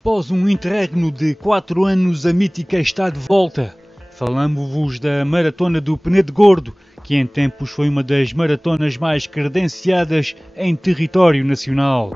Após um interregno de 4 anos, a mítica está de volta. Falamos-vos da Maratona do Penedo Gordo, que em tempos foi uma das maratonas mais credenciadas em território nacional.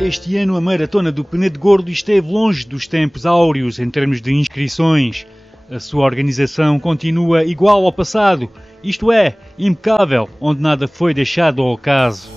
Este ano a Maratona do Penedo Gordo esteve longe dos tempos áureos em termos de inscrições. A sua organização continua igual ao passado, isto é, impecável, onde nada foi deixado ao acaso.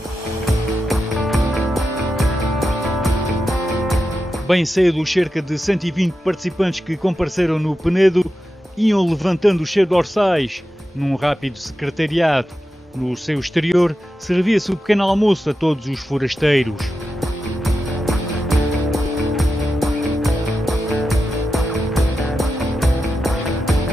Bem cedo, cerca de 120 participantes que compareceram no Penedo iam levantando os seus dorsais num rápido secretariado. No seu exterior, servia-se o pequeno almoço a todos os forasteiros.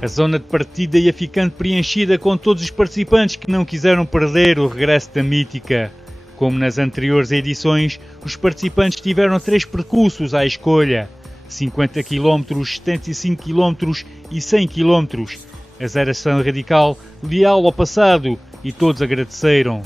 A zona de partida ia ficando preenchida com todos os participantes que não quiseram perder o regresso da mítica. Como nas anteriores edições, os participantes tiveram três percursos à escolha: 50 km, 75 km e 100 km. A geração radical leal ao passado e todos agradeceram.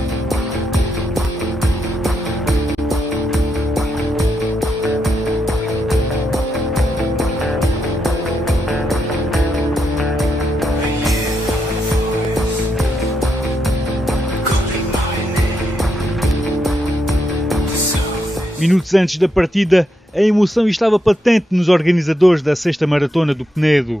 Minutos antes da partida, a emoção estava patente nos organizadores da sexta maratona do Penedo.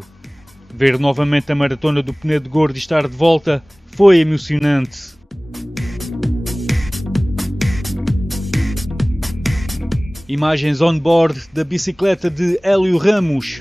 Ver novamente a maratona do Penedo Gordo estar de volta foi emocionante. Imagens on-board da bicicleta de Hélio Ramos.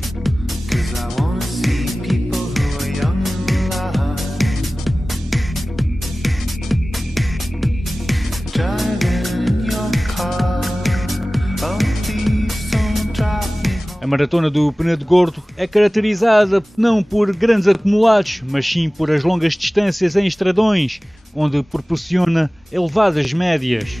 A maratona do Penedo Gordo é caracterizada não por grandes acumulados, mas sim por as longas distâncias em estradões, onde proporciona elevadas médias.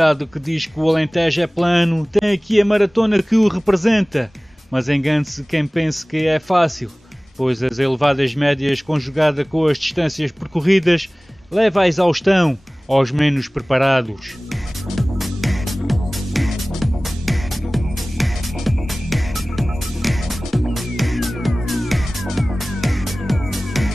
Ditado que diz que o Alentejo é plano tem aqui a maratona que o representa, mas engane-se quem pense que é fácil, pois as elevadas médias conjugada com as distâncias percorridas leva à exaustão aos menos preparados.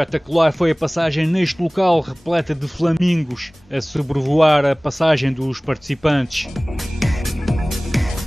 Espetacular foi a passagem neste local repleta de flamingos a sobrevoar a passagem dos participantes.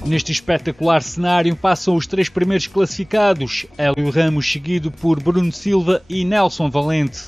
Neste espetacular cenário passam os três primeiros classificados, Hélio Ramos seguido por Bruno Silva e Nelson Valente.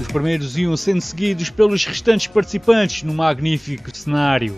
Os primeiros iam sendo seguidos pelos restantes participantes no magnífico cenário.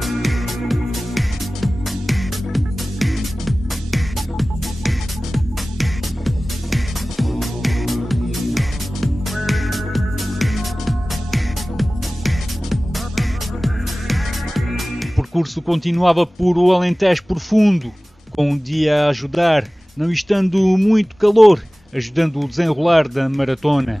Percurso continuava por o Alentejo profundo, com um dia a ajudar, não estando muito calor, ajudando o desenrolar da maratona.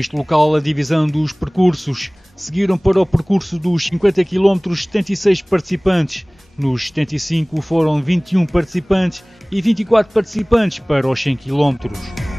Neste local, a divisão dos percursos seguiram para o percurso dos 50 km 76 participantes. Nos 75 foram 21 participantes e 24 participantes para os 100 km.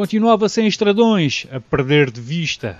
Continuava sem estradões, a perder de vista.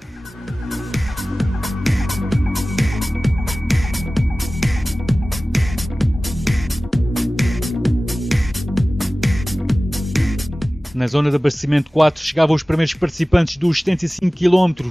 Na zona de abastecimento 4 chegavam os primeiros participantes dos 75 km,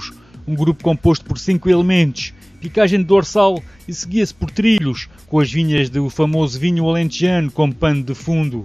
um grupo composto por 5 elementos, picagem de dorsal e seguia-se por trilhos, com as vinhas do famoso vinho alentejano como pano de fundo.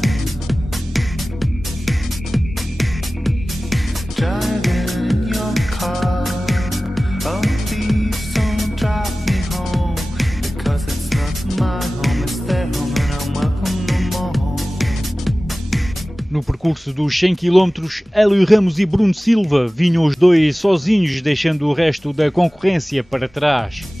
Percurso dos 100 km, Hélio Ramos e Bruno Silva vinham os dois sozinhos, deixando o resto da concorrência para trás.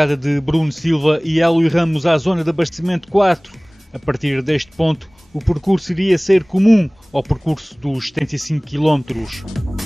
Chegada de Bruno Silva e Hélio Ramos à zona de abastecimento 4. A partir deste ponto, o percurso iria ser comum ao percurso dos 75 km.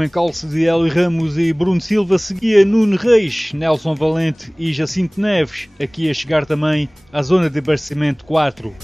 No encalço de Hélio Ramos e Bruno Silva seguia Nuno Reis, Nelson Valente e Jacinto Neves, aqui a chegar também à zona de abastecimento 4.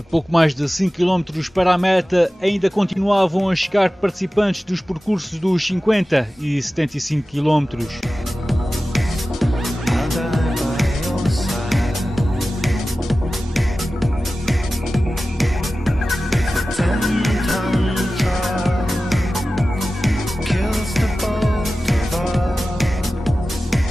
A pouco mais de 5 km para a meta, ainda continuavam a chegar participantes dos percursos dos 50 e 75 km.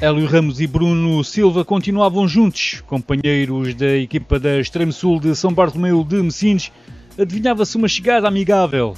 Hélio Ramos e Bruno Silva continuavam juntos, companheiros da equipa da Extremo Sul de São Bartolomeu de Messines. Adivinhava-se uma chegada amigável.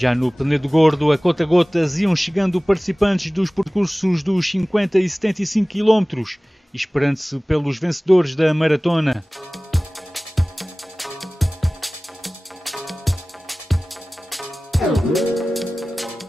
Já no Penedo Gordo, a cota gotas iam chegando participantes dos percursos dos 50 e 75 km, esperando-se pelos vencedores da maratona.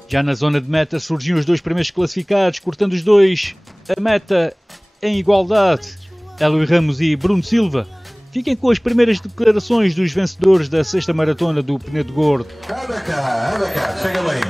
Já na zona de meta surgiam os dois primeiros classificados, cortando os dois a meta em igualdade. Eloy Ramos e Bruno Silva. Fiquem com as primeiras declarações dos vencedores da sexta maratona do Penedo Gordo. Anda cá, anda cá, chega bem.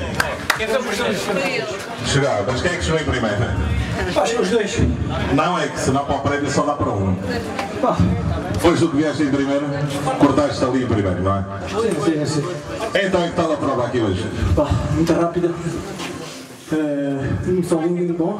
Chegar, mas quem é que chegou em primeiro? Acho que os dois. Não é que senão para o prémio só dá para um. Pá, Foi tu que vieste em primeiro, cortaste ali em primeiro, não é? sim, sim, sim. Então é que está a prova aqui hoje. Pá, muito rápida. Uh, muito só lindo, muito bom.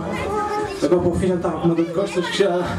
Agora para o fim já estava com uma dor de costas que já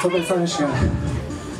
só pensava em chegar.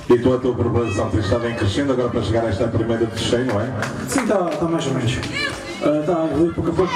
E tu a tua preparação tem estado em crescendo agora para chegar a esta primeira de cheio, não é? Sim, está tá mais ou menos. Uh, Está a evoluir pouco a pouco.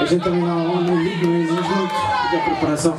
A gente também não, não liga, não exige muito da preparação.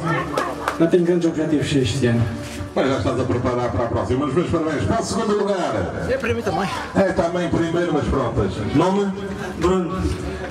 Não tenho grandes objetivos este ano. Mas já estás a preparar para a próxima. Mas meus parabéns. Para o segundo lugar. É para mim também. É também primeiro, mas prontas. Nome? Bruno,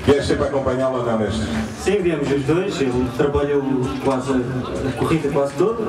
Vieste sempre acompanhá-lo ou não neste? sim, viemos os dois, ele trabalhou quase a corrida quase toda,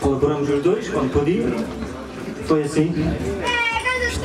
colaboramos os dois quando podia, foi assim,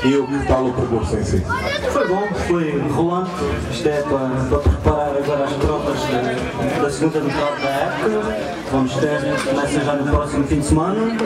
E o que tal o percurso em si? foi bom, foi rolante, isto é para, para preparar agora as provas da, da segunda metade da época, vamos ter, começa já no próximo fim de semana,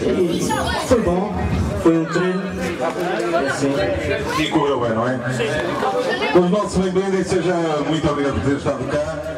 e foi bom, foi um treino, assim. E correu bem, não é? Os nossos bem-vindos seja muito obrigado por ter estado cá.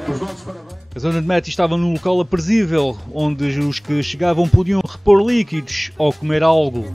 A zona de meta estava num local aprazível, onde os que chegavam podiam repor líquidos ou comer algo.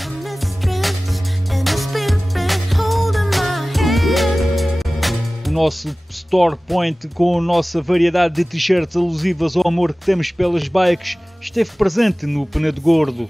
O nosso store point com a nossa variedade de t-shirts alusivas ao amor que temos pelas bikes esteve presente no Penedo Gordo.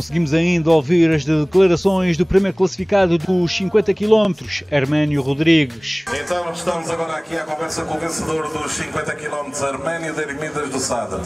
Conseguimos ainda ouvir as declarações do primeiro classificado dos 50 km, Hermênio Rodrigues. Então estamos agora aqui à conversa com o vencedor dos 50 km Arménio de Ermidas do Sada.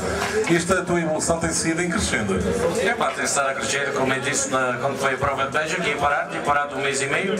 Isto a tua evolução tem sido em crescendo. É pá, tem estar a crescer, como eu disse na- quando foi a prova de Beja, que ia parar, tinha parado um mês e meio.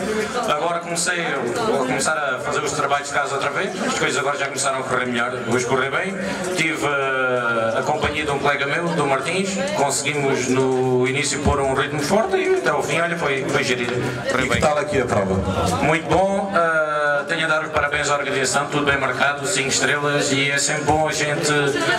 Agora comecei a, a começar a fazer os trabalhos de casa outra vez, as coisas agora já começaram a correr melhor, hoje correr bem. Tive eh, a companhia de um colega meu, do Martins, conseguimos no início pôr um ritmo forte e até ao fim, olha, foi, foi gerido. E que tal aqui a prova? Muito bom, eh, tenho a dar os parabéns à organização, tudo bem marcado, 5 estrelas e é sempre bom a gente,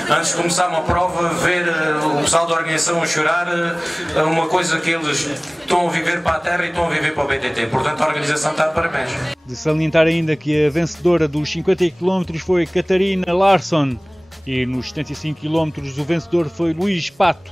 antes de começar uma prova, ver eh, o pessoal da organização a chorar, eh, uma coisa que eles estão a viver para a terra e estão a viver para o BTT, portanto a organização está de parabéns. De salientar ainda que a vencedora dos 50 km foi Catarina Larsson e nos 75 km o vencedor foi Luís Pato.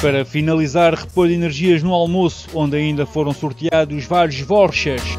Para finalizar, repolho energias no almoço, onde ainda foram sorteados vários vouchers.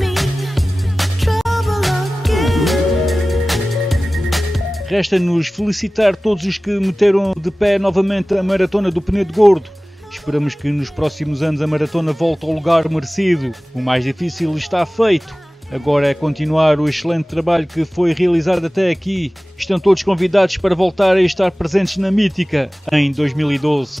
Resta-nos felicitar todos os que meteram de pé novamente a maratona do Penedo Gordo. Esperamos que nos próximos anos a maratona volte ao lugar merecido. O mais difícil está feito. Agora é continuar o excelente trabalho que foi realizado até aqui. Estão todos convidados para voltar a estar presentes na Mítica em 2012.